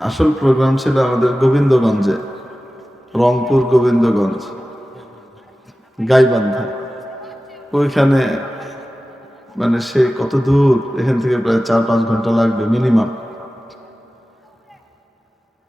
আসল প্রোগ্রাম ছিল আমাদের গোবিন্দগঞ্জে, রংপুর গোবিন্দগঞ্জ, গাইবান্ধা। ওইখানে মানে সে কত দূর, এখান থেকে প্রায় চার পাঁচ ঘণ্টা লাগবে মিনিমাম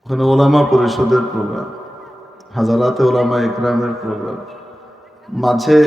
ওখানে ওলামা পরিষদের প্রোগ্রাম হাজারাতে ওলামা ইকরামের প্রোগ্রাম মাঝে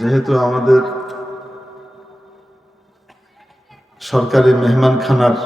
যেহেতু আমাদের সরকারি মেহমানখানার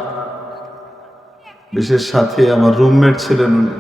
বিশেষ সাথে আমার রুমমেট ছিলেন উনি।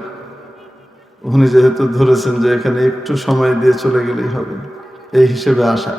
উনি যেহেতু ধরেছেন যে এখানে একটু সময় দিয়ে চলে গেলেই হবে। এই হিসেবে আসা।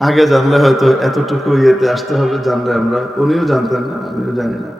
আগে জানলে হয়তো এতটুকু ইয়েতে আসতে হবে, জানলে আমরা, উনিও জানতেন না, আমিও জানি না।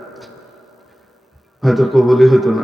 হয়তো কবলই হতো না।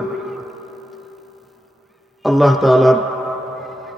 আল্লাহ তালার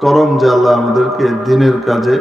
করম যে আল্লাহ আমাদেরকে দিনের কাজে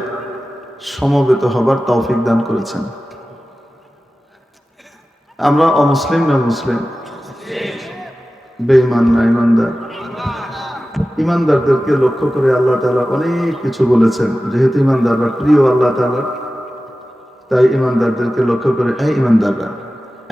সমবেত হবার তৌফিক দান করেছেন। আমরা অমুসলিম না মুসলিম? বেঈমান না ইমানদার ইমানদারদেরকে লক্ষ্য করে আল্লাহ তালা অনেক কিছু বলেছেন। যেহেতু ইমানদাররা প্রিয় আল্লাহ তাআলা, তাই ইমানদারদেরকে লক্ষ্য করে, এই ইমানদাররা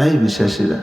এই বিশ্বাসীরা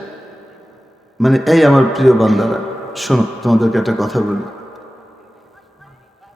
মানে এই আমার প্রিয় বান্দারা, শোনো, তোমাদেরকে একটা কথা বলি।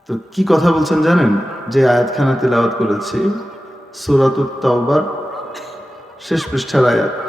তো কি কথা বলছেন জানেন? যে আয়াতখানা তিলাওয়াত করেছি, সুরাতুত তাওবার, শেষ পৃষ্ঠার আয়াত।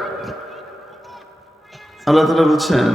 আল্লাহ তালা বলছেন,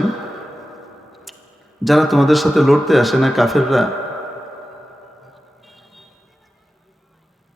যারা তোমাদের সাথে লড়তে আসে না কাফেররা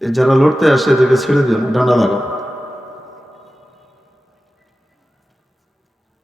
যারা লড়তে আসে এদেরকে ছেড়ে দিও না, ডান্ডা লাগাও।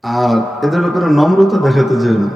আর এদের ব্যাপারে নম্রতা দেখাতে যেও না।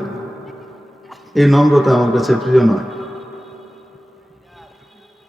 এই নম্রতা আমার কাছে প্রিয় নয়।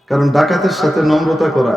কারণ ডাকাতের সাথে নম্রতা করা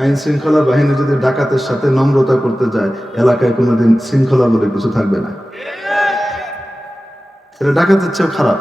আইন শৃঙ্খলা বাহিনী যদি ডাকাতের সাথে নম্রতা করতে যায়, এলাকায় কোনোদিন শৃঙ্খলা বলে কিছু থাকবে না। এটা ডাকাতের চেয়েও খারাপ।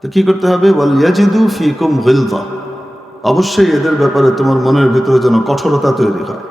তো কি করতে হবে? বল, ইয়াজিদু ফিকুম গিলদা। অবশ্যই এদের ব্যাপারে তোমার মনের ভিতরে যেন কঠোরতা তৈরি হয়।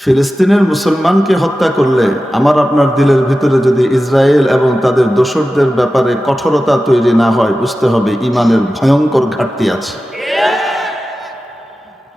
ফিলিস্তিনের মুসলমানকে হত্যা করলে আমার আপনার দিলের ভিতরে যদি ইসরায়েল এবং তাদের দোসরদের ব্যাপারে কঠোরতা তৈরি না হয়, বুঝতে হবে ইমানের ভয়ঙ্কর ঘাটতি আছে।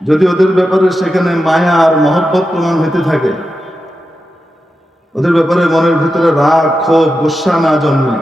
যদি ওদের ব্যাপারে সেখানে মায়া আর মহব্বত প্রমাণ হইতে থাকে, ওদের ব্যাপারে মনের ভিতরে রাগ, ক্ষোভ, গুসা না জন্মে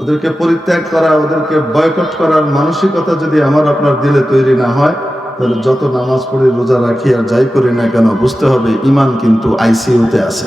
ওদেরকে পরিত্যাগ করা, ওদেরকে বয়কট করার মানসিকতা যদি আমার আপনার দিলে তৈরি না হয়, তাহলে যত নামাজ পড়ি, রোজা রাখি আর যাই করি না কেন, বুঝতে হবে ইমান কিন্তু আইসিইউতে আছে।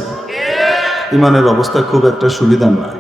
ইমানের অবস্থা খুব একটা সুবিধা নয়।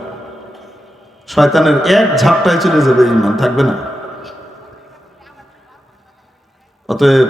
শয়তানের এক ঝাপটায় চলে যাবে ইমান, থাকবে না। অতএব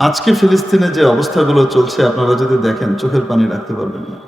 আজকে ফিলিস্তিনে যে অবস্থাগুলো চলছে, আপনারা যদি দেখেন, চোখের পানি রাখতে পারবেন না।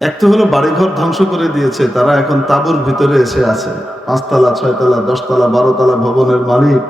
এক তো হলো বাড়িঘর ধ্বংস করে দিয়েছে, তারা এখন তাবুর ভিতরে এসে আছে। পাঁচতলা, ছয়তলা, দশতলা, বারোতলা ভবনের মালিক,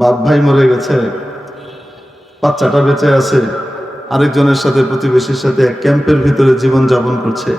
বাপ ভাই মরে গেছে, বাচ্চাটা বেঁচে আছে, আরেকজনের সাথে, প্রতিবেশীর সাথে এক ক্যাম্পের ভিতরে জীবন যাপন করছে।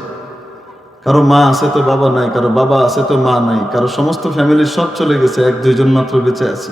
কারও মা আছে তো বাবা নাই, কারও বাবা আছে তো মা নাই, কারও সমস্ত ফ্যামিলি সব চলে গেছে, এক দুইজন মাত্র বেঁচে আছে।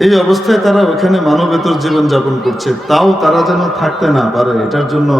এই অবস্থায় তারা ওখানে মানবেতর জীবন যাপন করছে, তাও তারা যেন থাকতে না পারে, এটার জন্য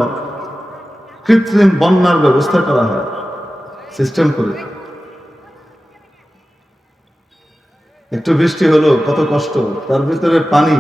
কৃত্রিম বন্যার ব্যবস্থা করা হয় সিস্টেম করে। একটু বৃষ্টি হলো, কত কষ্ট, তার ভিতরে পানি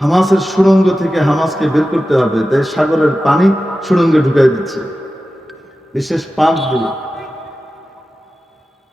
হামাসের সুড়ঙ্গ থেকে হামাসকে বের করতে হবে। তাই সাগরের পানি সুড়ঙ্গে ঢুকাই দিচ্ছে। বিশেষ পাম্প দিয়ে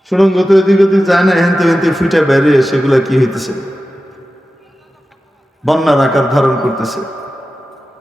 সুড়ঙ্গ তো এদিক ওদিক যায় না হেনতে হেনতে ফিটে বেরিয়ে সেগুলা কি হইতেছে? বন্যার আকার ধারণ করতেছে।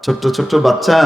ছোট্ট ছোট্ট বাচ্চা।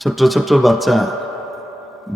ছোট্ট ছোট্ট বাচ্চা।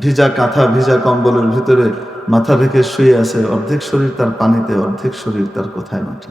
ভিজা কাঁথা, ভিজা কম্বলের ভিতরে মাথা রেখে শুয়ে আছে। অর্ধেক শরীর তার পানিতে, অর্ধেক শরীর তার কোথায় মাটি?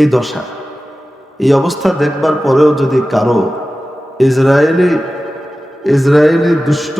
এই দশা। এই অবস্থা দেখবার পরেও যদি কারও ইসরায়েলি ইসরায়েলি দুষ্ট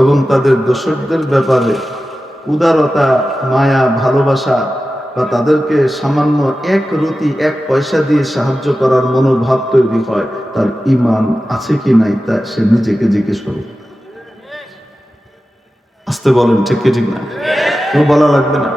এবং তাদের দোষকদের ব্যাপারে উদারতা, মায়া, ভালোবাসা বা তাদেরকে সামান্য এক রুটি, এক পয়সা দিয়ে সাহায্য করার মনোভাব তৈরি হয়, তার ইমান আছে কি নাই তা সে নিজেকে জিজ্ঞেস করবে আসতে বলেন, ঠিক কি ঠিক না? বলা লাগবে না?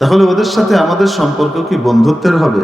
তাহলে ওদের সাথে আমাদের সম্পর্ক কি বন্ধুত্বের হবে?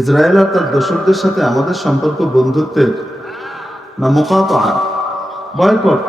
ইসরায়েল আর তার দোসরদের সাথে আমাদের সম্পর্ক বন্ধুত্বের না মোকাতা বয়কট।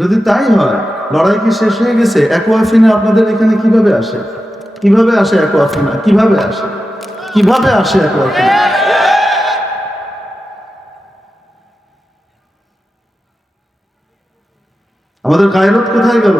যদি তাই হয়, লড়াই কি শেষ হয়ে গেছে? অ্যাকোয়াফিনা আপনাদের এখানে কীভাবে আসে? কীভাবে আসে অ্যাকোয়াফিনা কীভাবে আসে? কীভাবে আসে অ্যাকোয়াফিনা আমাদের গায়রত কোথায় গেল?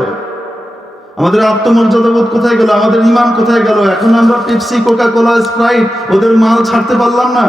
আমাদের আত্মমর্যাদাবোধ কোথায় গেল? আমাদের ইমান কোথায় গেল? এখন আমরা পেপসি কোকা কোলা স্প্রাইট, ওদের মাল ছাড়তে পারলাম না।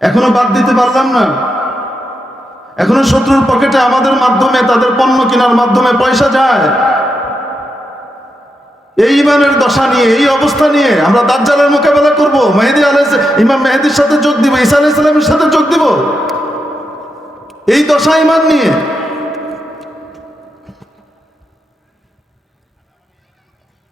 এখনও বাদ দিতে পারলাম না। এখনও শত্রুর পকেটে আমাদের মাধ্যমে, তাদের পণ্য কেনার মাধ্যমে পয়সা যায়। এই ইমানের দশা নিয়ে, এই অবস্থা নিয়ে আমরা দাজ্জালের মোকাবেলা করব। মেহেদি আলাইস ইমাম মেহেদির সাথে যোগ দিব, ঈসা আলাইহিস সালামের সাথে যোগ দিব। এই দশা ইমান নিয়ে।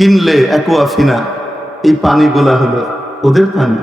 কিনলে অ্যাকোয়াফিনা এই পানিগুলা হলো ওদের পানি।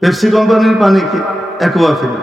পেপসি কোম্পানির পানি অ্যাকোয়াফিনা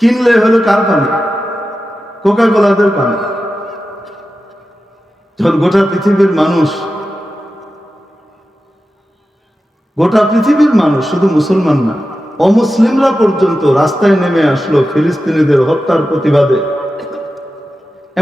কিনলে হলো কার পানি? কোকা কোলাদের পানি। যখন গোটা পৃথিবীর মানুষ, গোটা পৃথিবীর মানুষ শুধু মুসলমান না, অমুসলিমরা পর্যন্ত রাস্তায় নেমে আসলো ফিলিস্তিনিদের হত্যার প্রতিবাদে।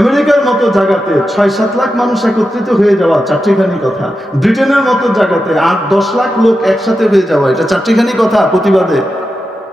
আমেরিকার মতো জায়গাতে ছয় সাত লাখ মানুষ একত্রিত হয়ে যাওয়া চারটিখানি কথা। ব্রিটেনের মতো জায়গাতে আট, দশ লাখ লোক একসাথে হয়ে যাওয়া, এটা চারটিখানি কথা প্রতিবাদে।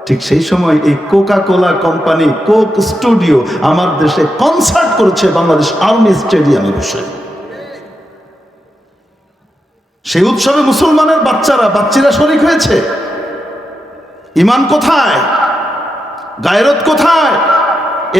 ঠিক সেই সময় এই Coca Cola company Coke Studio আমার দেশে কনসার্ট করেছে বাংলাদেশ আর্মি স্টেডিয়ামে বসে। সেই উৎসবে মুসলমানের বাচ্চারা বাচ্চারা শরিক হয়েছে। ইমান কোথায়? গায়রত কোথায়?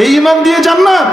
এই ইমান দিয়ে জান্নাত।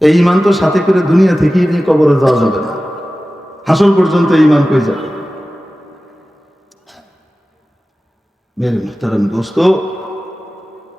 এই ইমান তো সাথে করে দুনিয়া থেকেই নিয়ে কবরে যাওয়া যাবে না। হাসল পর্যন্ত এই ইমান কই যাবে? মেরে মুহতারাম দোস্ত,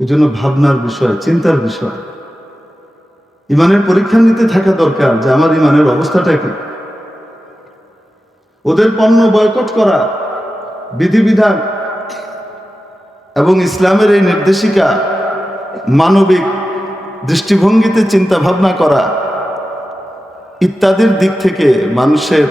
এই জন্য ভাবনার বিষয়, চিন্তার বিষয়। ইমানের পরীক্ষা নিতে থাকা দরকার যে আমার ইমানের অবস্থাটা কি? ওদের পণ্য বয়কট করা, বিধিবিধান এবং ইসলামের এই নির্দেশিকা মানবিক দৃষ্টিভঙ্গিতে চিন্তা ভাবনা করা ইত্যাদির দিক থেকে মানুষের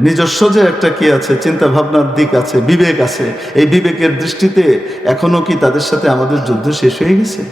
নিজস্ব যে একটা কি আছে চিন্তা ভাবনার দিক আছে, বিবেক আছে, এই বিবেকের দৃষ্টিতে এখনও কি তাদের সাথে আমাদের যুদ্ধ শেষ হয়ে গেছে?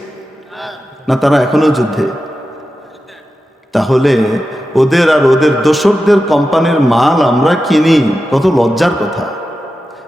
না, তারা এখনও যুদ্ধে। তাহলে ওদের আর ওদের দোসরদের কোম্পানির মাল আমরা কিনি, কত লজ্জার কথা।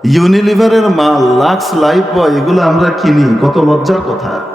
ইউনিলিভারের মাল, লাক্স লাইফ বয় এগুলো আমরা কিনি, কত লজ্জার কথা।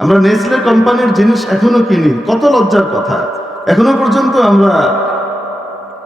আমরা নেসলে কোম্পানির জিনিস এখনও কিনি। কত লজ্জার কথা। এখনও পর্যন্ত আমরা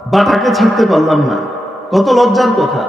বাটাকে ছাড়তে পারলাম না। কত লজ্জার কথা।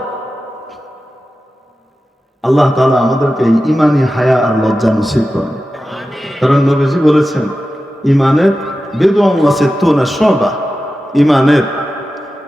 আল্লাহ তালা আমাদেরকে ইমানি হায়া আর লজ্জা নসিব করেন। কারণ নবীজি বলেছেন, ইমানের বেদম আছে তো না সবা ইমানের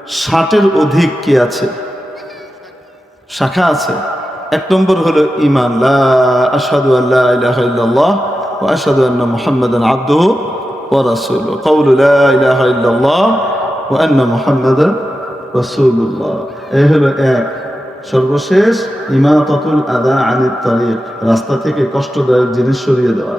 ষাটের অধিক কি আছে? শাখা আছে। এক নম্বর হলো ইমান। আশহাদু আল্লাহ ওয়া আশহাদু আন্না মুহাম্মাদান আবদুহু ওয়া রাসূলুহু। কাউলু লা ইলাহা ইল্লাল্লাহ ওয়া আন্না মুহাম্মাদান এই হলো এক। সর্বশেষ, ইমাতাতুল আদা আনিত তারিক রাস্তা থেকে কষ্টদায়ক জিনিস সরিয়ে দেওয়া।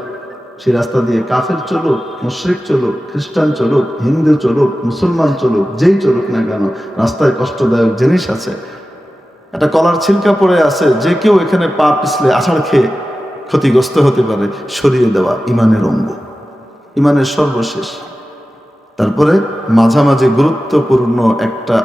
সেই রাস্তা দিয়ে কাফের চলুক, মুশরিক চলুক, খ্রিস্টান চলুক, হিন্দু চলুক, মুসলমান চলুক, যেই চলুক না কেন, রাস্তায় কষ্টদায়ক জিনিস আছে। একটা কলার ছিলকা পড়ে আছে, যে কেউ এখানে পা পিছলে আষাঢ় খেয়ে ক্ষতিগ্রস্ত হতে পারে সরিয়ে দেওয়া ইমানের অঙ্গ। ইমানের সর্বশেষ। তারপরে মাঝামাঝি গুরুত্বপূর্ণ একটা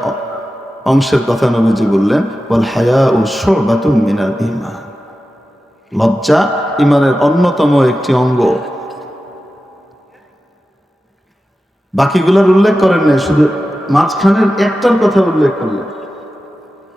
অংশের কথা নবীজি বললেন বল হায়া ও সবাতুম মিনার ইমান লজ্জা ইমানের অন্যতম একটি অঙ্গ। বাকিগুলোর উল্লেখ করেন নাই, শুধু মাঝখানের একটার কথা উল্লেখ করলেন।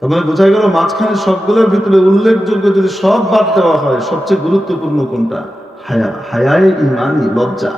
তার মানে বোঝা গেল মাঝখানে সবগুলোর ভিতরে উল্লেখযোগ্য যদি সব বাদ দেওয়া হয়, সবচেয়ে গুরুত্বপূর্ণ কোনটা? হায়া হায়ায় ইমানি, লজ্জা।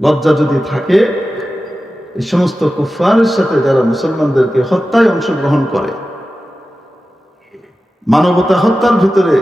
লজ্জা যদি থাকে এই সমস্ত কুফারের সাথে যারা মুসলমানদেরকে হত্যায় অংশগ্রহণ করে, মানবতা হত্যার ভিতরে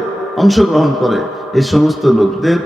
অংশগ্রহণ করে এই সমস্ত লোকদের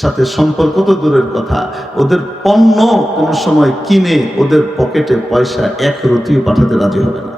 সাথে সম্পর্ক তো দূরের কথা। ওদের পণ্য কোনো সময় কিনে, ওদের পকেটে পয়সা এক রতিও পাঠাতে রাজি হবে না।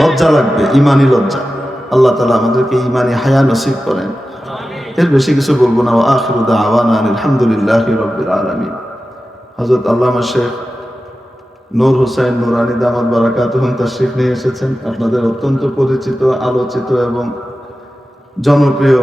লজ্জা লাগবে, ইমানি লজ্জা। আল্লাহ তালা আমাদেরকে ইমানি হায়া নসিব করেন। এর বেশি কিছু বলব না। আখিরুদা আওয়ানা আলহামদুলিল্লাহ রবিল আলমিন। হজরত আল্লামা শেখ নূর হোসেন নুরানি দামাত বারাকাত তাশরিফ নিয়ে এসেছেন। আপনাদের অত্যন্ত পরিচিত, আলোচিত এবং জনপ্রিয়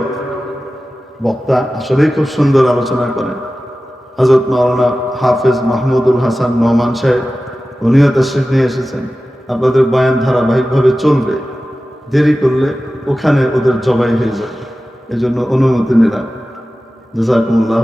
বক্তা। আসলেই খুব সুন্দর আলোচনা করেন। হজরত মাওলানা হাফেজ মাহমুদুল হাসান নোমান সাহেব, উনিও তশরিফ নিয়ে এসেছেন। আপনাদের বয়ান ধারাবাহিকভাবে চলবে। দেরি করলে ওখানে ওদের জবাই হয়ে যাবে। এই জন্য অনুমতি নিলাম। জাজাকুমুল্লাহ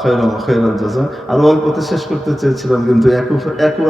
খায়রান ওয়া খায়রাল জাযা আর অল্পতে শেষ করতে চেয়েছিলাম, কিন্তু একু একু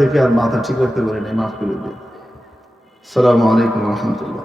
দেখে আর মাথা ঠিক রাখতে পারি নাই, মাফ করে দিন। আসসালামু আলাইকুম রাহমাতুল্লাহ।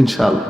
ইনশাআল্লাহ।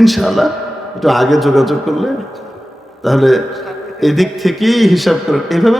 ইনশাআল্লাহ। একটু আগে যোগাযোগ করলে তাহলে এদিক থেকেই হিসাব করেন। এইভাবে